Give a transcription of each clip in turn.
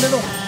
别动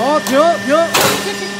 好，停停。